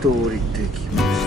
通りてきます。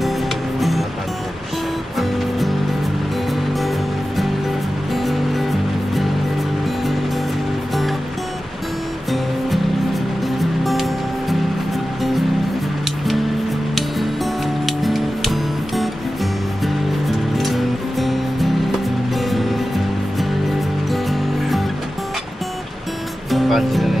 感じでね、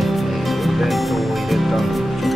弁当を入れたんです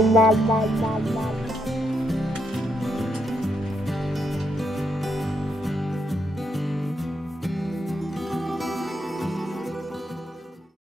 la la la la